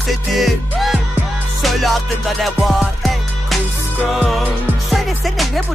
hasetin Söyle aklında ne var? Ey Kıskanç. Söylesene ne bu?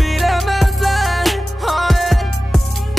Bilemezler. Hayır.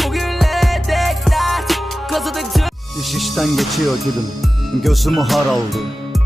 Bugünlere tek dert Kazıdıkça İş işten geçiyor gülüm. Gözümü har aldı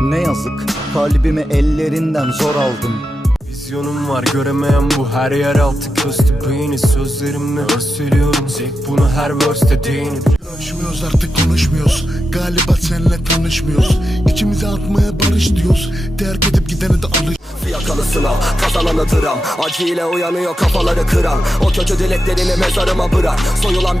Ne yazık kalbimi ellerinden zor aldım. Vizyonum var göremeyen bu. Her yer altı köstü beyni Sözlerimle söylüyorum tek bunu her verste değinim Konuşmuyoruz artık konuşmuyoruz. Galiba seninle tanışmıyoruz. İçimize atmaya barış diyoruz. Terk edip gidene de alış Yakalı sınav kazananı dram Acıyla uyanıyor kafaları kıran. O kötü dileklerini mezarıma bırak. Soyulan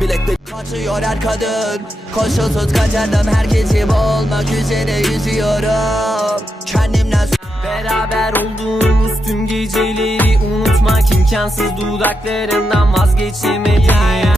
bilekler Kaçıyor her kadın. Koşulsuz kaçardım her gece olmak üzere yüzüyorum. Kendimden Beraber olduğumuz tüm geceleri unutmak imkansız. Dudaklarından vazgeçemedim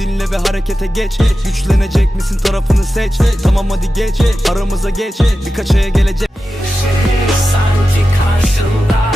dinle ve harekete geç. Güçlenecek misin tarafını seç. Tamam hadi geç. Aramıza geç. Birkaç aya gelecek. Sanki karşında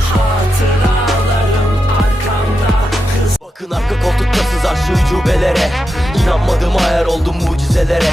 hatıralarım arkamda. Bakın arka koltukta sızar şu ucubelere İnanmadım hayal oldum mucizelere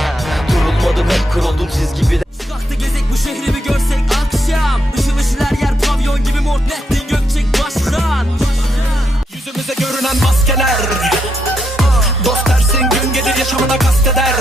yaşamına kasteder.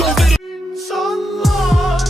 Yol verin İnsanlar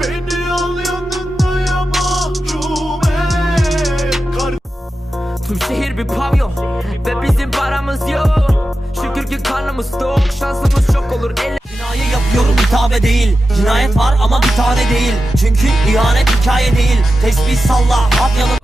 Beni al yanında ya mahkum et. Kar Tüm şehir bir pavyon ve bizim paramız yok. Şükür ki karnımız tok şansımız çok olur. El Binayı yapıyorum hitabe değil. Cinayet var ama bir tane değil. Çünkü ihanet hikaye değil. Tesbih salla at yanım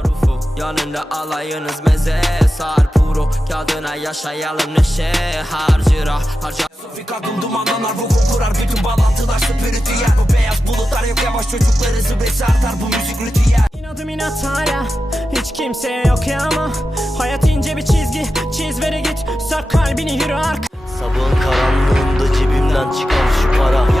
yanında alayınız meze Sar puro kağıdına yaşayalım neşe Harcıra harca Fikakım dumanlar vuku kurar Bütün bağlantılar spiritüel Bu beyaz bulutlar yok yavaş çocukları zıbresi artar Bu müzik ritüel İnadım inat hala Hiç kimse yok ya ama. Hayat ince bir çizgi Çiz vere git Sar kalbini yürü arka. Sabahın karanlığında cebimden çıkan şu para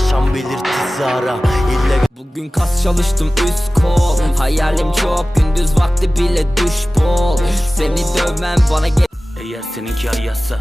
yaşam belirtisi ara İlle Bugün kas çalıştım üst kol. Hayalim çok gündüz vakti bile düş bol. Seni dövmem bana gel Eğer seninki ayasa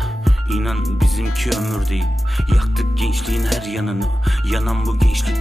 inan bizimki ömür değil. Yaktık gençliğin her yanını. Yanan bu gençlik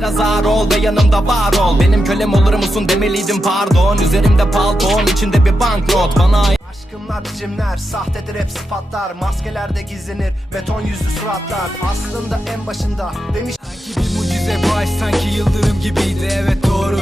biraz ağır ol ve yanımda var ol. Benim kölem olur musun demeliydim pardon. Üzerimde palton içinde bir banknot. Bana Aşkımlar biçimler, sahtedir hep sıfatlar Maskelerde gizlenir beton yüzlü suratlar. Aslında en başında demiş Sanki bir mucize bu aşk sanki yıldırım gibiydi. Evet doğru.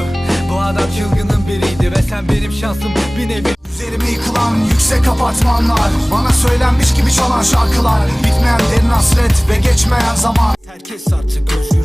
Bu adam çılgının biriydi Ve sen benim şansım bir nevi Üzerimi yıkılan yüksek apartmanlar Bana söylenmiş gibi çalan şarkılar. Bitmeyen derin hasret ve geçmeyen zaman. Herkes artık özgür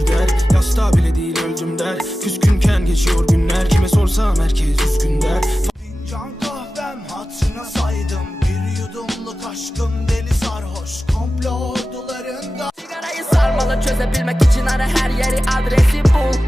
geçiyor günler? Kime sorsam herkes üzgün der. Fincan kahvem hatırına saydım. Bir yudumluk aşkım deli sarhoş. Komplo ordularında Sigarayı sarmalı çözebilmek için ara her yeri adresi bul.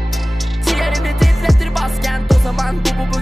Ciğerimi titretir baskent o zaman bu bu bu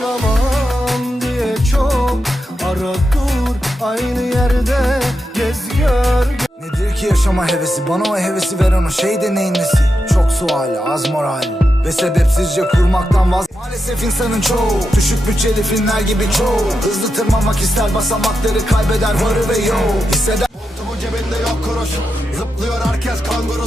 Bulamam diye çok Ara dur. Aynı yerde gez gör Nedir ki yaşama hevesi? Bana o hevesi veren o şey de neyin nesi? Çok sual az moral Ve sebepsizce kurmaktan vaz Maalesef insanın çoğu Düşük bütçeli filmler gibi çoğu. Hızlı tırmanmak ister basamakları kaybeder varı ve yo Hisseder Koltuğun cebinde yok kuruş. Zıplıyor herkes kanguru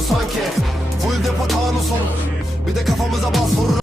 sanki. Full depo tağını sonu Bir de kafamıza bas vurur.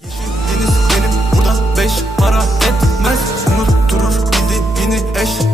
Deniz benim burada. Beş para etmez. Unutturur gidibini eşgaller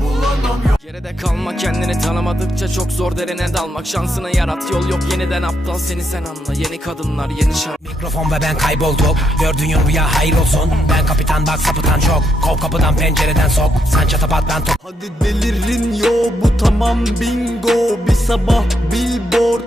bulamam yok Geride kalmak kendini tanımadıkça çok zor derine dalmak. Şansını yarat yol yok yeniden aptal. Seni sen anla Yeni kadınlar yeni şarkı Mikrofon ve ben kaybolduk Gördüğün rüya hayır olsun. Ben kapitan bak sapıtan çok. Kov kapıdan pencereden sok. Sen çatapat ben top Hadi delirin yo bu tamam bingo. Bir sabah billboard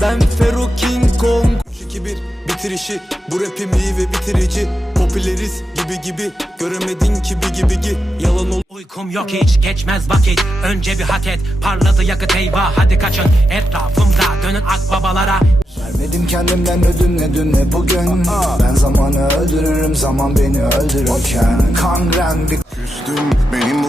Ben Fero King Kong. 3-2-1 bitirişi Bu rapim iyi ve bitirici. Popüleriz gibi gibi Göremedin ki bir gibi gi Yalan ol Uykum yok hiç geçmez vakit. Önce bir hak et parladı yakıt eyvah hadi kaçın. Etrafımda dönün akbabalara Vermedim kendimden ödün ne dün ne bugün. Ben zamanı öldürürüm zaman beni öldürürken. Kangren bir Küstüm benim bu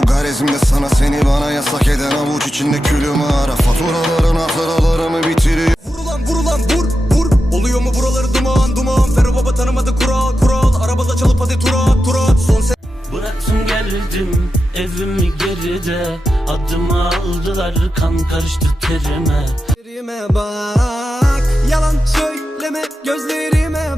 garezimde sana seni bana yasak eden avuç içinde külümü ara. Faturaların hatıralarımı bitiriyor. Vurulan vurulan vur vur Oluyor mu buraları duman duman? Fero baba tanımadı kural kural. Arabada çalıp hadi tura tura. Son ses Bıraktım geldim evimi geride Adımı aldılar kan karıştı terime. Gözlerime bak Yalan söyleme gözlerime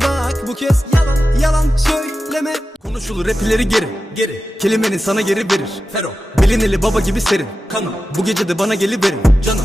bak. Bu kez yalan yalan söyleme. Konuşulur rapileri geri geri. Kelimenin sana geri verir. Fero Belin eli baba gibi serin. Kanım bu gece de bana geliverin Canım